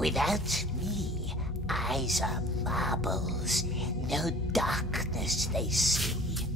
Without me, eyes are marbles. No darkness they see.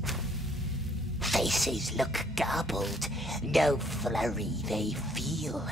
Faces look garbled. No flurry they feel.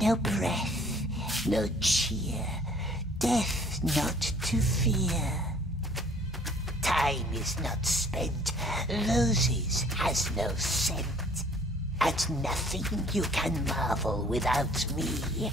No breath, no cheer. Death not to fear. Time is not spent. Roses has no scent. At nothing you can marvel without me.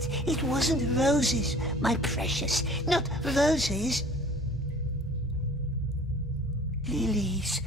But it wasn't roses, my precious. Not roses. Lilies.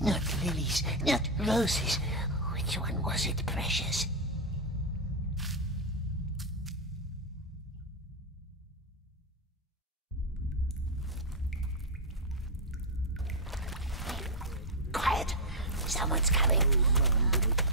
Not lilies, not roses. Which one was it, precious? Quiet. Someone's coming.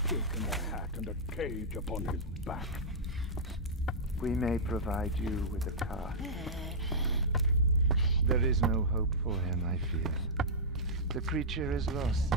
Stick in a hat and a cage upon his back. We may provide you with a car. There is no hope for him, I fear. The creature is lost.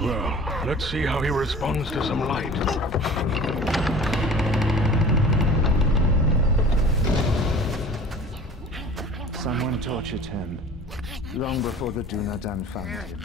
Well, let's see how he responds to some light. Someone tortured him, long before the Dunadan found him.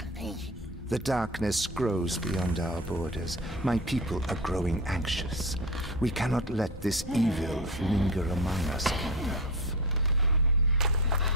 The darkness grows beyond our borders. My people are growing anxious. We cannot let this evil linger among us Earth.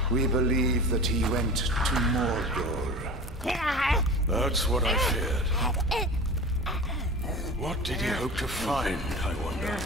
We believe that he went to Mordor. That's what I feared. What did he hope to find, I wonder?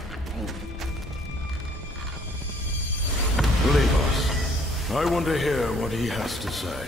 Leave us. I want to hear what he has to say.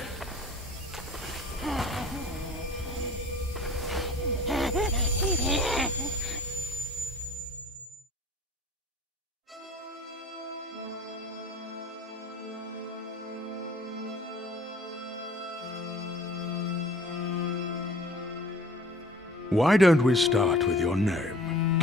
Why don't we start with your name?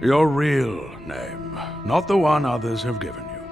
Your real name, not the one others have given you.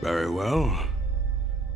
Very well.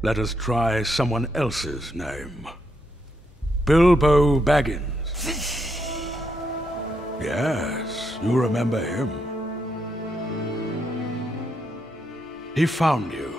Let us try someone else's name. Bilbo Baggins. Yes, you remember him. He found you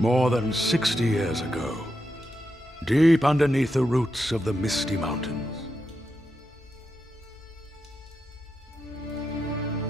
more than 60 years ago, deep underneath the roots of the Misty Mountains.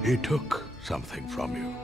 He took something from you.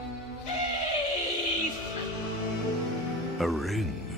A ring.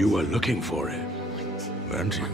You were looking for it, weren't you?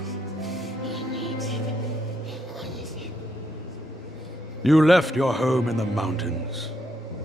You left your home in the mountains,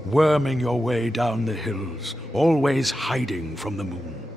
worming your way down the hills, always hiding from the moon.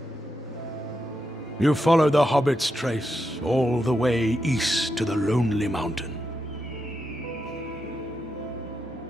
You followed the Hobbit's trace all the way east to the Lonely Mountain.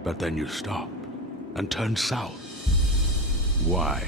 But then you stopped and turned south. Why?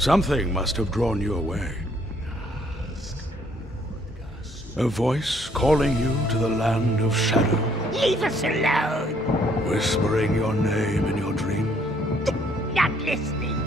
Something must have drawn you away. A voice calling you to the land of shadow, Leave us alone. whispering your name in your dreams. Not listening.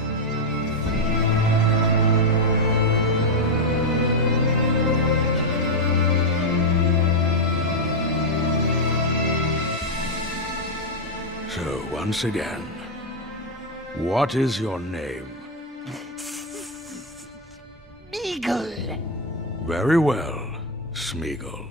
So, once again, what is your name? Very well, Smeagol.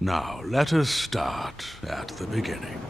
Now, let us start at the beginning.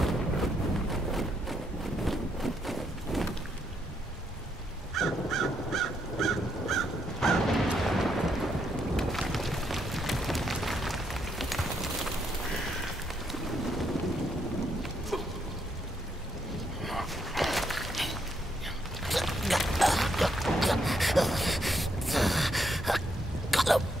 Jerusalem.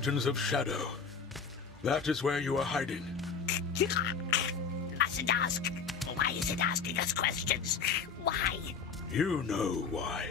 Mountains of Shadow. That is where you are hiding. Mustn't ask. Why is it asking us questions? Why? You know why.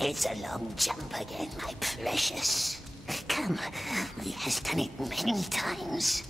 It's a long jump again, my precious. Come, he has done it many times.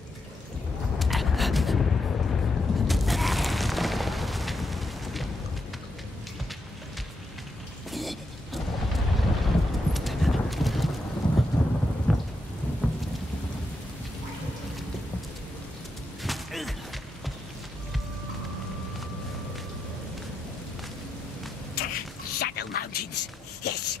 Shadow Mountains. Yes,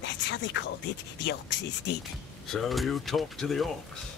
that's how they called it. The Orcs did. So you talk to the orcs.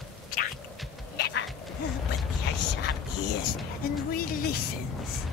Never. But we have sharp ears and we listens.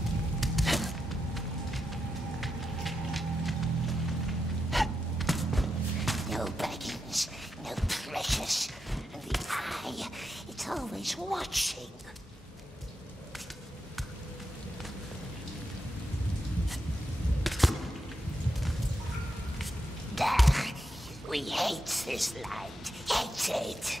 This light. Hate it.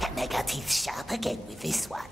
Can make our teeth sharp again with this one.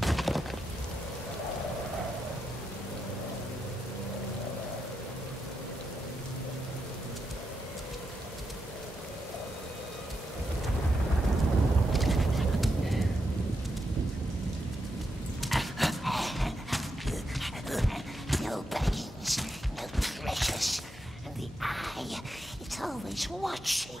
who's watching.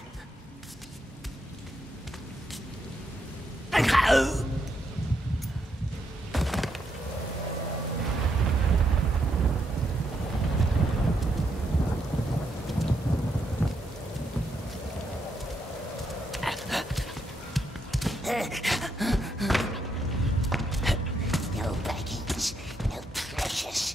Hello?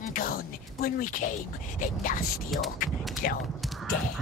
Long gone. When we came, the nasty orc, long dead.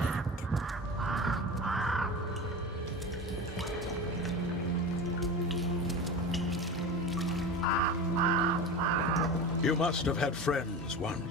You must have had friends once.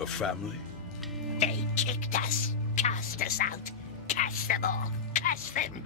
A family? They kicked us, cast us out, cast them all, cast them.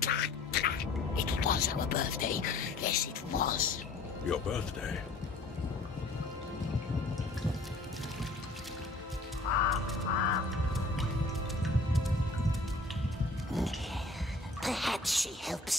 It was our birthday. Yes, it was. Your birthday?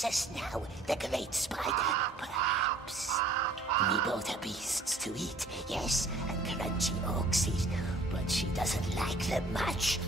Us now, the great spider. Perhaps. We both are beasts to eat, yes, and crunchy oxys, but she doesn't like them much.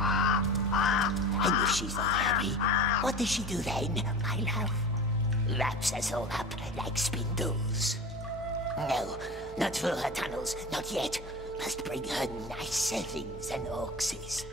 And if she's not happy, what does she do then, my love? Wraps us all up like spindles. No, not through her tunnels, not yet. Must bring her nicer things than oxys.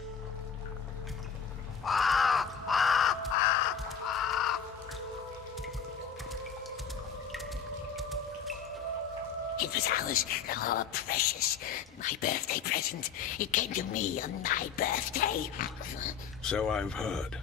It was ours. Oh, precious. My birthday present. It came to me on my birthday. So I've heard.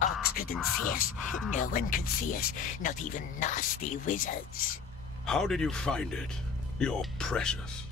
Orcs couldn't see us. No one could see us. Not even nasty wizards. How did you find it? You're precious.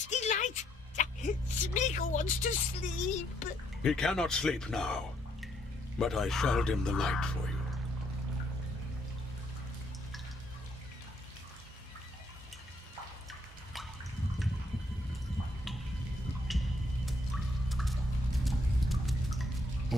Nasty light! Smeagol wants to sleep. He cannot sleep now. But I shall dim the light for you.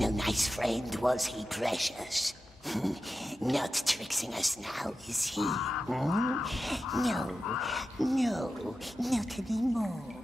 No nice friend, was he, precious? Not tricksing us now, is he? Hmm? No, no, not anymore.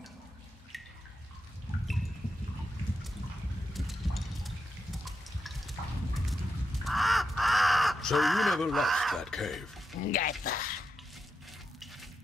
So you never left that cave, Never.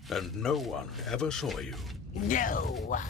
and no one ever saw you. No one.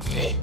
Okay.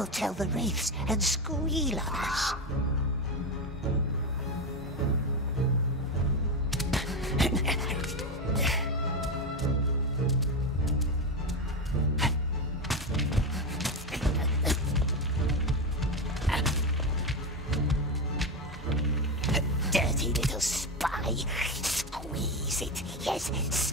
Will tell the wraiths and squeal on us.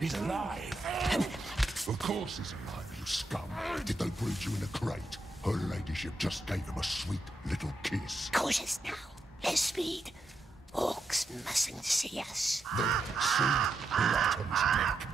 He's alive. Of course he's alive, you scum. Did they breed you in a crate? Her ladyship just gave him a sweet little kiss. Cautious now. Less speed. Orcs mustn't see us. There, see? Right on his neck.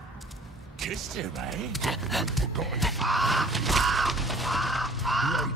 Kissed him, eh? Forgot it.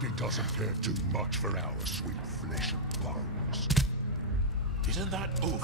Lady doesn't care too much for our sweet flesh and bones. Isn't that oof?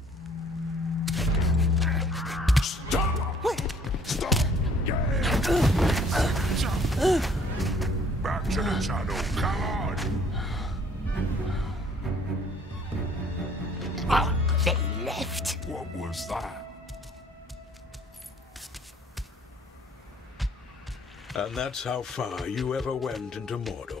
That's how far you ever went into Mordor.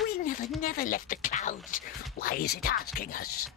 We never, never left the clouds. Why is it asking us?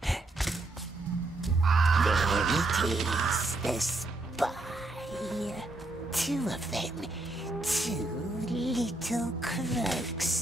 There it is, the spy. Two of them. Two little croaksers.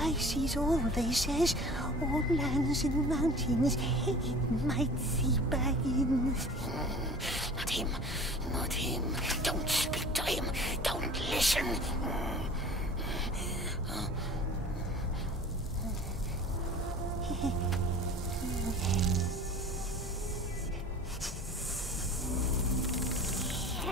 Eye sees all, they says. All lands and mountains. It might see Baggins. Not him, not him. Don't speak to him. Don't listen.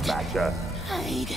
Hide. badger. Hide.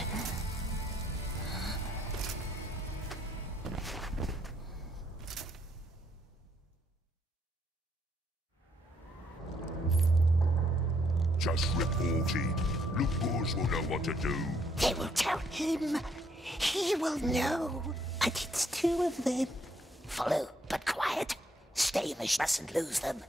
Just reporting. Luke Boars will know what to do. They will tell him. He will know. And it's two of them. Follow, but quiet. Stamish mustn't lose them.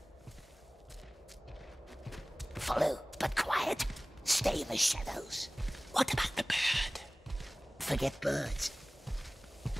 Follow, but quiet. Stay in the shadows. What about the bird? Forget birds.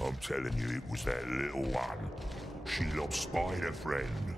I'm telling you, it was that little one. She lost Spider Friend.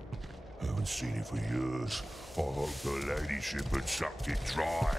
Haven't seen it for years. I hope the ladyship had sucked it dry.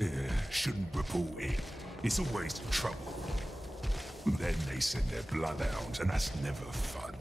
Yeah, shouldn't report it. It's always trouble. Then they send their bloodhounds, and that's never fun.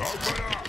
Open up!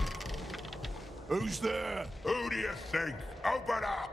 Who's there? Who do you think? Open up!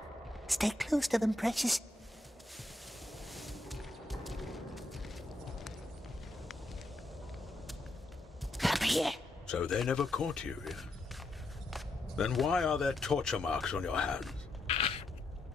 Close to them, precious. Up here. So they never caught you, yeah? Then why are there torture marks on your hands?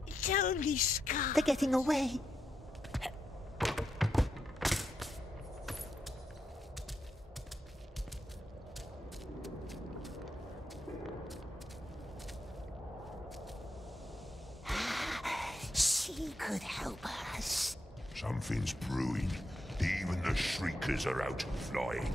It's only scars. They're getting away. Could help us. Something's brewing. Even the shriekers are out flying.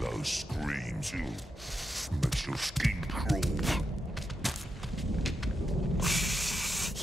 Those screams will makes your skin crawl.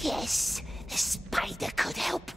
Yes, the spider could help.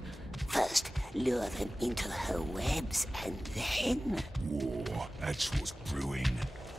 First, lure them into her webs, and then... War, that's what's brewing.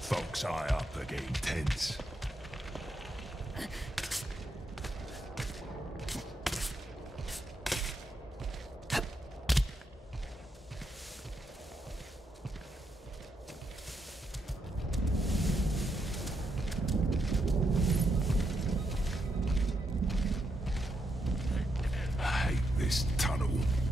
Folks eye up are getting tense.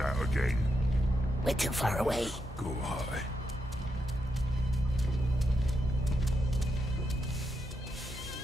Other out again. We're too far away. Go high.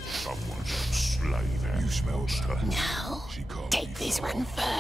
Someone should slay that You smell monster. No, She can't take this one first.